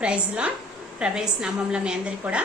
ప్రైజ్లో ప్రవేశ నామంలో మీ అందరికీ కూడా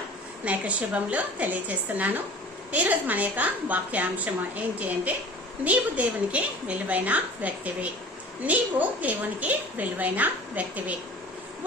నా యొక్క శుభంలో తెలియజేస్తున్నాను. ఈరోజు మన యొక్క వాక్యాంశం ఏంటి అంటే నీవు దేవునికి విలువైన వ్యక్తివి. నీవు దేవునికి విలువైన వ్యక్తివి.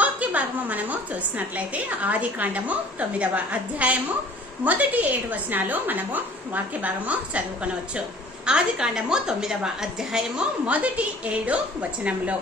వాక్య భాగము మనము చూసినట్లయితే ఆది కాండము తొమ్మిదవ అధ్యాయము మొదటి ఏడు వచనాలు మనము వాక్య భాగము చదువుకొనవచ్చు. ఆది కాండము తొమ్మిదవ అధ్యాయము మొదటి ఏడు వచనంలో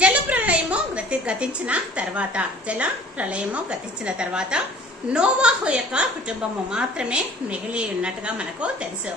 జల ప్రళయము గతి గతించిన తర్వాత జల ప్రళయము గతించిన తర్వాత నోవాహు యొక్క కుటుంబము మాత్రమే మిగిలి ఉన్నట్టుగా మనకు తెలుసు.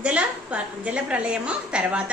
జల జల ప్రళయము తర్వాత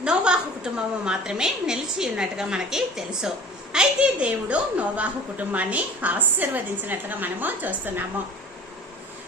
నోవాహు కుటుంబము మాత్రమే నిలిచి ఉన్నట్టుగా మనకి తెలుసు. అయితే దేవుడు నోవాహు కుటుంబాన్ని ఆశీర్వదించినట్లుగా మనము చూస్తున్నాము.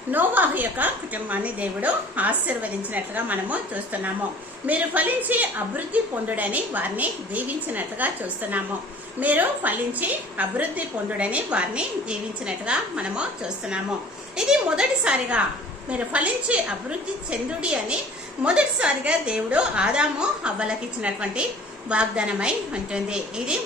నోవాహు యొక్క కుటుంబాన్ని దేవుడు ఆశీర్వదించినట్లుగా మనము చూస్తున్నాము. మీరు ఫలించి అభివృద్ధి పొందుడని వారిని దీవించినట్లుగా చూస్తున్నాము. మీరు ఫలించి అభివృద్ధి పొందుడని వారిని దీవించినట్లుగా మనము చూస్తున్నాము. ఇది మొదటిసారిగా మీరు ఫలించి అభివృద్ధి చెందుడి అని మొదటిసారిగా దేవుడు ఆదాము అవ్వలకిచ్చినటువంటి వాగ్దానమై ఉంటుంది. ఇది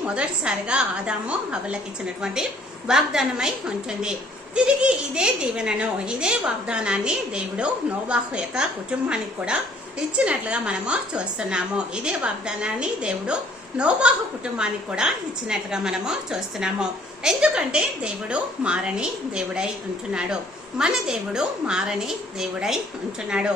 మొదటిసారిగా ఆదాము అవ్వలకిచ్చినటువంటి వాగ్దానమై ఉంటుంది. తిరిగి ఇదే దీవెనను ఇదే వాగ్దానాన్ని దేవుడు నోవాహు యొక్క కుటుంబానికి కూడా ఇచ్చినట్లుగా మనము చూస్తున్నాము. ఇదే వాగ్దానాన్ని దేవుడు నోవాహు కుటుంబానికి కూడా ఇచ్చినట్లుగా మనము చూస్తున్నాము. ఎందుకంటే దేవుడు మారని దేవుడై ఉంటున్నాడు. మన దేవుడు మారని దేవుడై ఉంటున్నాడు.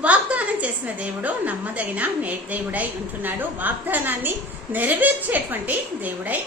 వాగ్దానం చేసిన దేవుడు నమ్మదగిన నే- దేవుడై ఉంటున్నాడు. వాగ్దానాన్ని నెరవేర్చేటువంటి దేవుడై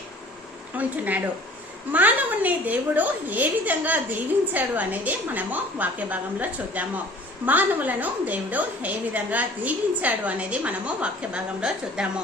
ఉంటున్నాడు. మానవుణ్ణి దేవుడు ఏ విధంగా దీవించాడు అనేది మనము వాక్య భాగంలో చూద్దాము. మానవులను దేవుడు ఏ విధంగా దీవించాడు అనేది మనము వాక్య భాగంలో చూద్దాము.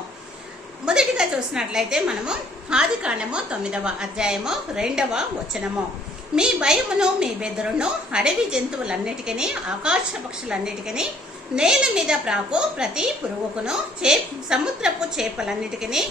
మొదటిగా చూసినట్లయితే మనము ఆది కాండము తొమ్మిదవ అధ్యాయము రెండవ వచనము. మీ భయమును మీ బెదురును అడవి జంతువులన్నిటికీ ఆకాశ పక్షులన్నిటికీ నేల మీద ప్రాకు ప్రతి పురుగుకును చే సముద్రపు చేపలన్నిటికీ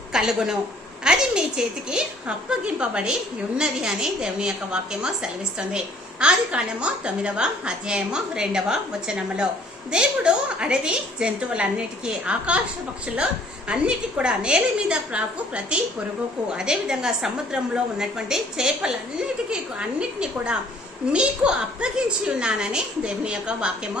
కలుగును. అది మీ చేతికి అప్పగింపబడి ఉన్నది అని దేవుని యొక్క వాక్యము సెలవిస్తుంది. ఆది కాండము తొమ్మిదవ అధ్యాయము రెండవ వచనములో దేవుడు అడవి జంతువులన్నిటికీ ఆకాశ పక్షులు అన్నిటికీ కూడా నేల మీద ప్రాకు ప్రతి పురుగుకు అదేవిధంగా సముద్రంలో ఉన్నటువంటి చేపలన్నిటికీ అన్నిటినీ కూడా మీకు అప్పగించి ఉన్నానని దేవుని యొక్క వాక్యము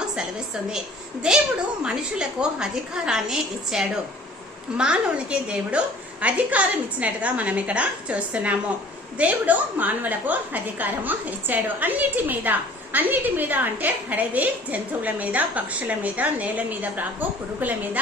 సెలవిస్తుంది. దేవుడు మనుషులకు అధికారాన్ని ఇచ్చాడు. మానవునికి దేవుడు అధికారం ఇచ్చినట్టుగా మనం ఇక్కడ చూస్తున్నాము. దేవుడు మానవులకు అధికారము ఇచ్చాడు. అన్నిటి మీద అన్నిటి మీద అంటే అడవి జంతువుల మీద పక్షుల మీద నేల మీద ప్రాకు పురుగుల మీద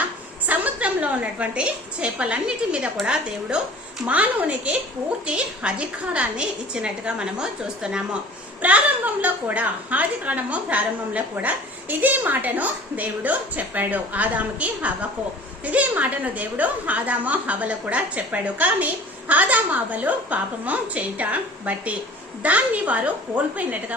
సముద్రంలో ఉన్నటువంటి చేపలన్నిటి మీద కూడా దేవుడు మానవునికి పూర్తి అధికారాన్ని ఇచ్చినట్టుగా మనము చూస్తున్నాము. ప్రారంభంలో కూడా ఆది కాలము ప్రారంభంలో కూడా ఇదే మాటను దేవుడు చెప్పాడు. ఆదాముకి హవకు ఇదే మాటను దేవుడు ఆదాము హవలు కూడా చెప్పాడు. కానీ ఆదాము హవలు పాపము చేయట బట్టి దాన్ని వారు కోల్పోయినట్టుగా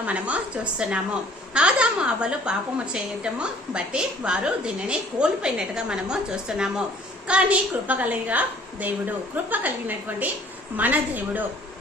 మనము చూస్తున్నాము. ఆదాము అవ్వలు పాపము చేయటము బట్టి వారు దీనిని కోల్పోయినట్టుగా మనము చూస్తున్నాము. కానీ కృప కలిగిన దేవుడు కృప కలిగినటువంటి మన దేవుడు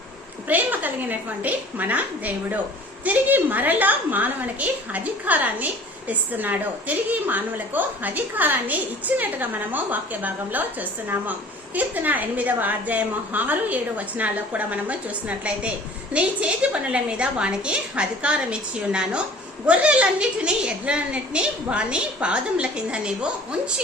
ప్రేమ కలిగినటువంటి మన దేవుడు తిరిగి మరలా మనకి అధికారాన్ని ఇస్తున్నాడు. తిరిగి మానవులకు అధికారాన్ని ఇచ్చినట్టుగా మనము వాక్య భాగంలో చూస్తున్నాము. కీర్తన ఎనిమిదవ అధ్యాయము ఆరు ఏడు వచనాల్లో కూడా మనము చూసినట్లయితే నీ చేతి పనుల మీద వానికి అధికారం ఇచ్చి ఉన్నాను. గొర్రెలన్నిటినీ ఎడ్లన్నిటినీ వాని పాదముల కింద నీవు ఉంచి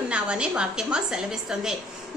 ఉన్నావని వాక్యము సెలవిస్తుంది.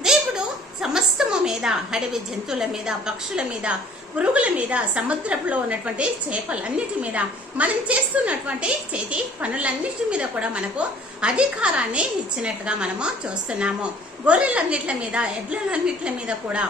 దేవుడు సమస్తము మీద అడవి జంతువుల మీద పక్షుల మీద పురుగుల మీద సముద్రంలో ఉన్నటువంటి చేపలన్నిటి మీద మనం చేస్తున్నటువంటి చేతి పనులన్నిటి మీద కూడా మనకు అధికారాన్ని ఇచ్చినట్టుగా మనము చూస్తున్నాము. గొర్రెలన్నిట్ల మీద ఎడ్లన్నిట్ల మీద కూడా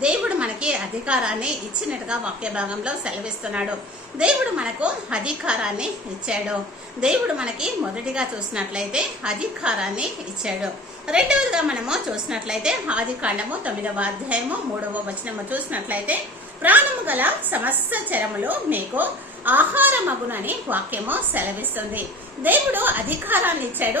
దేవుడు మనకి అధికారాన్ని ఇచ్చినట్టుగా వాక్య భాగంలో సెలవిస్తున్నాడు. దేవుడు మనకు అధికారాన్ని ఇచ్చాడు. దేవుడు మనకి మొదటిగా చూసినట్లయితే అధికారాన్ని ఇచ్చాడు. రెండవదిగా మనము చూసినట్లయితే ఆది కాండము తొమ్మిదవ అధ్యాయము మూడవ వచనము చూసినట్లయితే ప్రాణము గల సమస్త చరములు మీకు ఆహారమగునని వాక్యము సెలవిస్తుంది. దేవుడు అధికారాన్ని ఇచ్చాడు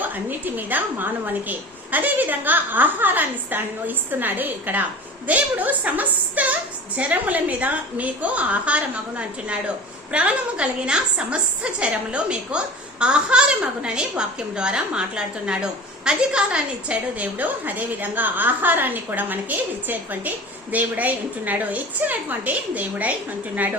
అన్నిటి మీద మానవునికి. అదే విధంగా ఆహారాన్ని ఇస్తాను ఇస్తున్నాడు ఇక్కడ. దేవుడు సమస్త జరముల మీద మీకు ఆహారం అగును అంటున్నాడు. ప్రాణము కలిగిన సమస్త చరములో మీకు ఆహారమగునని వాక్యం ద్వారా మాట్లాడుతున్నాడు. అధికారాన్ని ఇచ్చాడు దేవుడు. అదేవిధంగా ఆహారాన్ని కూడా మనకి ఇచ్చేటువంటి దేవుడై ఉంటున్నాడు. ఇచ్చినటువంటి దేవుడై ఉంటున్నాడు.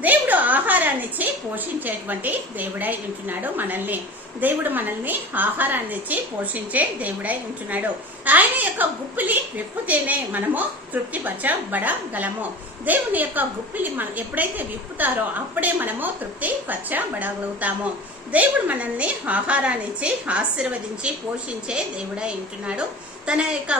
దేవుడు ఆహారాన్ని ఇచ్చి పోషించేటువంటి దేవుడై ఉంటున్నాడు మనల్ని. దేవుడు మనల్ని ఆహారాన్ని ఇచ్చి పోషించే దేవుడై ఉంటున్నాడు. ఆయన యొక్క గుప్పిలి విప్పుతేనే మనము తృప్తిపరచబడగలము. దేవుని యొక్క గుప్పిలి మనం ఎప్పుడైతే విప్పుతారో అప్పుడే మనము తృప్తి పరచబడగలుగుతాము దేవుడు మనల్ని ఆహారాన్ని ఇచ్చి ఆశీర్వదించి పోషించే దేవుడై ఉంటున్నాడు. తన యొక్క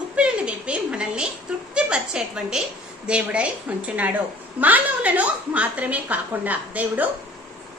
గుప్పిలను విప్పి మనల్ని తృప్తిపరిచేటువంటి దేవుడై ఉంటున్నాడు. మానవులను మాత్రమే కాకుండా దేవుడు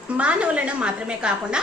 మానవులను మాత్రమే కాకుండా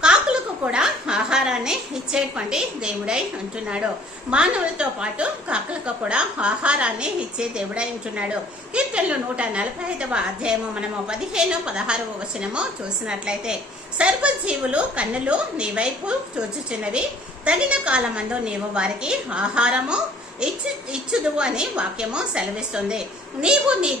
కాకులకు కూడా ఆహారాన్ని ఇచ్చేటువంటి దేవుడై ఉంటున్నాడు. మానవులతో పాటు కాకులకు కూడా ఆహారాన్ని ఇచ్చే దేవుడై ఉంటున్నాడు. కీర్తనలు నూట నలభై ఐదవ అధ్యాయము మనము పదిహేను పదహారవ వచనము చూసినట్లయితే సర్వజీవులు కన్నులు నీ వైపు చూచుచున్నవి. తగిన కాలమందు నీవు వారికి ఆహారము ఇచ్చు ఇచ్చుదువు అని వాక్యము సెలవిస్తుంది. నీవు నీ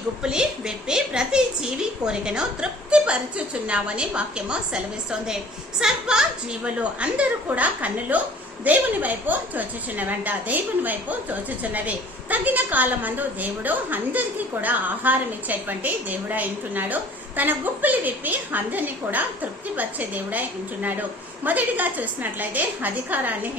గుప్పులి విప్పి ప్రతి జీవి కోరికను తృప్తిపరచుచున్నావని వాక్యము సెలవిస్తుంది. సర్వ జీవులు అందరూ కూడా కన్నులు దేవుని వైపు చోచుచున్నవంట దేవుని వైపు చోచుచున్నవి తగిన కాలమందు దేవుడు అందరికీ కూడా ఆహారం ఇచ్చేటువంటి దేవుడా ఉంటున్నాడు. తన గుప్పులు విప్పి అందరినీ కూడా తృప్తిపరిచే దేవుడా ఉంటున్నాడు. మొదటిగా చూసినట్లయితే అధికారాన్ని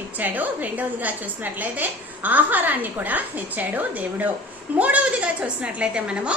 ఇచ్చాడు రెండవదిగా చూసినట్లయితే ఆహారాన్ని కూడా ఇచ్చాడు దేవుడు. మూడవదిగా చూసినట్లయితే మనము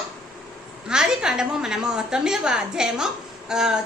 ఆది కాండము మనము తొమ్మిదవ అధ్యాయము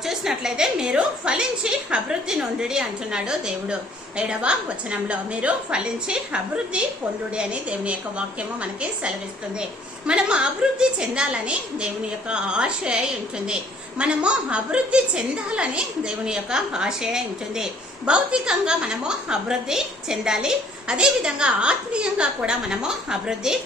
చూసినట్లయితే మీరు ఫలించి అభివృద్ధి నొందుడి అంటున్నాడు దేవుడు. ఏడవ వచనంలో మీరు ఫలించి అభివృద్ధి పొందుడి అని దేవుని యొక్క వాక్యము మనకి సెలవిస్తుంది. మనము అభివృద్ధి చెందాలని దేవుని యొక్క ఆశయ ఉంటుంది. మనము అభివృద్ధి చెందాలని దేవుని యొక్క ఆశయ ఉంటుంది. భౌతికంగా మనము అభివృద్ధి చెందాలి. అదేవిధంగా ఆత్మీయంగా కూడా మనము అభివృద్ధి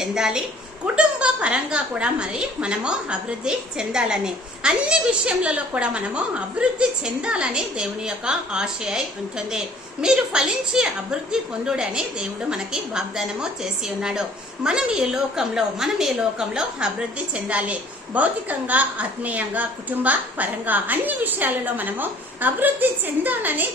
చెందాలి. కుటుంబ పరంగా కూడా మరి మనము అభివృద్ధి చెందాలని అన్ని విషయములలో కూడా మనము అభివృద్ధి చెందాలని దేవుని యొక్క ఆశ అయి ఉంటుంది. మీరు ఫలించి అభివృద్ధి పొందుడని దేవుడు మనకి వాగ్దానము చేసి ఉన్నాడు. మనం ఈ లోకంలో మనం ఈ లోకంలో అభివృద్ధి చెందాలి. భౌతికంగా ఆత్మీయంగా కుటుంబ పరంగా అన్ని విషయాలలో మనము అభివృద్ధి చెందాలని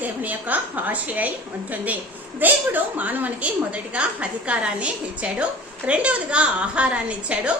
దేవుని యొక్క ఆశ అయి ఉంటుంది. దేవుడు మానవునికి మొదటిగా అధికారాన్ని ఇచ్చాడు. రెండవదిగా ఆహారాన్ని ఇచ్చాడు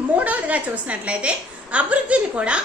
మూడవదిగా చూసినట్లయితే అభివృద్ధిని కూడా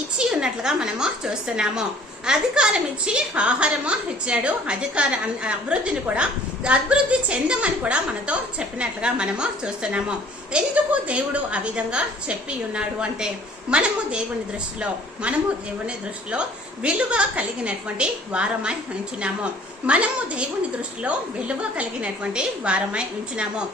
ఇచ్చి ఉన్నట్లుగా మనము చూస్తున్నాము. అధికారం ఇచ్చి ఆహారము ఇచ్చాడు. అధికార అభివృద్ధిని కూడా అభివృద్ధి చెందమని కూడా మనతో చెప్పినట్లుగా మనము చూస్తున్నాము. ఎందుకు దేవుడు ఆ విధంగా చెప్పి ఉన్నాడు అంటే మనము దేవుని దృష్టిలో మనము దేవుని దృష్టిలో విలువ కలిగినటువంటి వారమై ఉంచున్నాము. మనము దేవుని దృష్టిలో విలువ కలిగినటువంటి వారమై ఉంచున్నాము.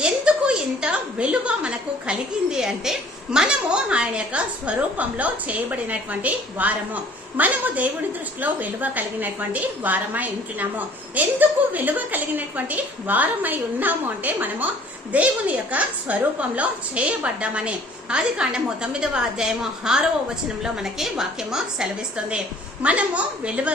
ఎందుకు ఇంత విలువ మనకు కలిగింది అంటే మనము ఆయన యొక్క స్వరూపంలో చేయబడినటువంటి వారము. మనము దేవుని దృష్టిలో విలువ కలిగినటువంటి వారమై ఉంటున్నాము ఎందుకు విలువ కలిగినటువంటి వారమై ఉన్నాము అంటే మనము దేవుని యొక్క స్వరూపంలో చేయబడ్డామని. ఆది కాండము తొమ్మిదవ అధ్యాయము ఆరవ వచనంలో మనకి వాక్యము సెలవిస్తుంది. మనము విలువ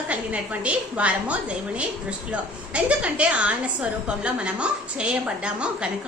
కలిగినటువంటి వారము దేవుని దృష్టిలో. ఎందుకంటే ఆయన స్వరూపంలో మనము చేయబడ్డాము కనుక.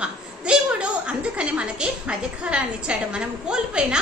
దేవుడు అందుకని మనకి అధికారాన్ని ఇచ్చాడు. మనం కోల్పోయిన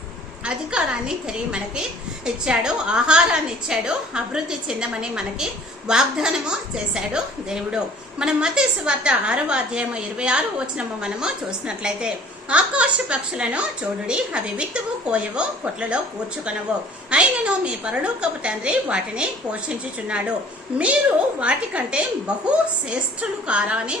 అధికారాన్ని తిరిగి మనకి ఇచ్చాడు ఆహారాన్ని ఇచ్చాడు అభివృద్ధి చెందమని మనకి వాగ్దానము చేశాడు దేవుడు. మన మత వార్త ఆరవ అధ్యాయము ఇరవై ఆరు వచనము మనము చూసినట్లయితే ఆకాశ పక్షులను చూడుడి అవి విత్తువు కోయవు కొట్లలో కూర్చుకొనవో. అయినను మీ పరలోకపు తండ్రి వాటిని పోషించుచున్నాడు. మీరు వాటికంటే బహు శ్రేష్ఠులు కారా అని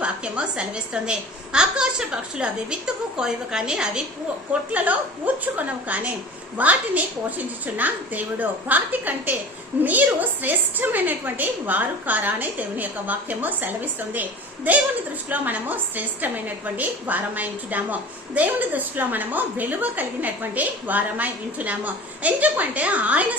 వాక్యము సెలవిస్తుంది. ఆకాశ పక్షులు అవి విత్తుకు కోయవు కానీ అవి కొట్లలో కూర్చుకొనవు కానీ వాటిని పోషించుచున్న దేవుడు. వాటికంటే మీరు శ్రేష్టమైనటువంటి వారు కారా అనే దేవుని యొక్క వాక్యము సెలవిస్తుంది. దేవుని దృష్టిలో మనము శ్రేష్టమైనటువంటి వారమై ఉంచున్నాము దేవుని దృష్టిలో మనము విలువ కలిగినటువంటి వారమై ఉంటున్నాము. ఎందుకంటే ఆయన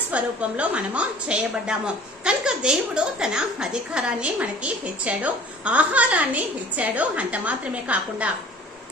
స్వరూపంలో మనము చేయబడ్డాము. కనుక దేవుడు తన అధికారాన్ని మనకి ఇచ్చాడు. ఆహారాన్ని ఇచ్చాడు అంత మాత్రమే కాకుండా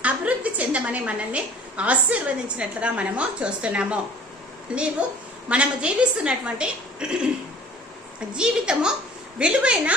అభివృద్ధి చెందమని మనల్ని ఆశీర్వదించినట్లుగా మనము చూస్తున్నాము. నీవు మనము జీవిస్తున్నటువంటి జీవితము విలువైన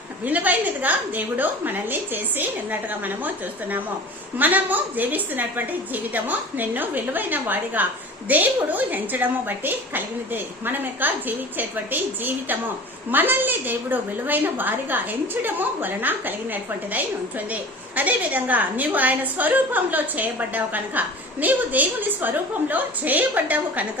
విలువైనదిగా దేవుడు మనల్ని చేసి ఉన్నట్టుగా మనము చూస్తున్నాము. మనము జీవిస్తున్నటువంటి జీవితము నిన్ను విలువైన వాడిగా దేవుడు ఎంచడము బట్టి కలిగినది. మనం యొక్క జీవించేటువంటి జీవితము మనల్ని దేవుడు విలువైన వారిగా ఎంచడము వలన కలిగినటువంటిదై ఉంటుంది. అదే విధంగా నీవు ఆయన స్వరూపంలో చేయబడ్డావు కనుక నీవు దేవుని స్వరూపంలో చేయబడ్డావు కనుక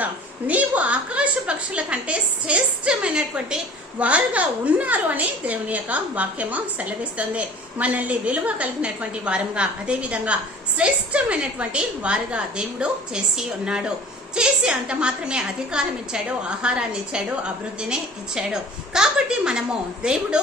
నీవు ఆకాశ పక్షుల కంటే శ్రేష్టమైనటువంటి వారుగా ఉన్నారు అని దేవుని యొక్క వాక్యము సెలవిస్తుంది. మనల్ని విలువ కలిగినటువంటి వారంగా అదే విధంగా శ్రేష్టమైనటువంటి వారుగా దేవుడు చేసి ఉన్నాడు. చేసి అంత మాత్రమే అధికారం ఇచ్చాడు ఆహారాన్ని ఇచ్చాడు అభివృద్ధిని ఇచ్చాడు. కాబట్టి మనము దేవుడు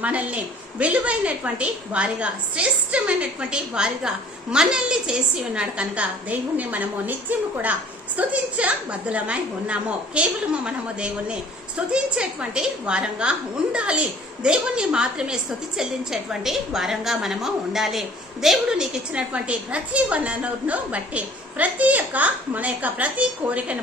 మనల్ని విలువైనటువంటి వారిగా శ్రేష్టమైనటువంటి వారిగా మనల్ని చేసి ఉన్నాడు కనుక దేవుణ్ణి మనము నిత్యము కూడా స్థుతించ బద్దులమై ఉన్నాము. కేవలము మనము దేవుణ్ణి స్థుతించేటువంటి వారంగా ఉండాలి. దేవుణ్ణి మాత్రమే స్థుతి చెల్లించేటువంటి వారంగా మనము ఉండాలి. దేవుడు నీకు ఇచ్చినటువంటి ప్రతి వనరును బట్టి ప్రతి యొక్క మన యొక్క ప్రతి కోరికను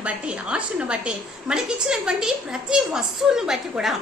బట్టి ఆశను బట్టి మనకిచ్చినటువంటి ప్రతి వస్తువును బట్టి కూడా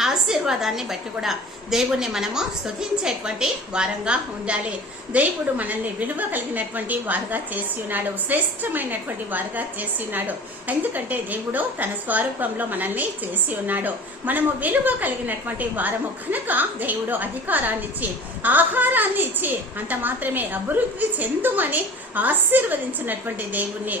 ఆశీర్వాదాన్ని బట్టి కూడా దేవుణ్ణి మనము స్థుతించేటువంటి వారంగా ఉండాలి. దేవుడు మనల్ని విలువ కలిగినటువంటి వారుగా చేసి ఉన్నాడు. శ్రేష్టమైనటువంటి వారుగా చేసి ఉన్నాడు. ఎందుకంటే దేవుడు తన స్వరూపంలో మనల్ని చేసి ఉన్నాడు. మనము విలువ కలిగినటువంటి వారము కనుక దేవుడు అధికారాన్ని ఇచ్చి ఆహారాన్ని ఇచ్చి అంత మాత్రమే అభివృద్ధి చెందుమని ఆశీర్వదించినటువంటి దేవుణ్ణి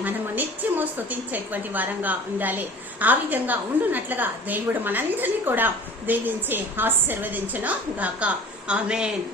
మనము నిత్యము స్తుతించేటువంటి వారంగా ఉండాలి. ఆ విధంగా ఉండునట్లుగా దేవుడు మనందరినీ కూడా దీవించి ఆశీర్వదించను గాక. ఆమెన్.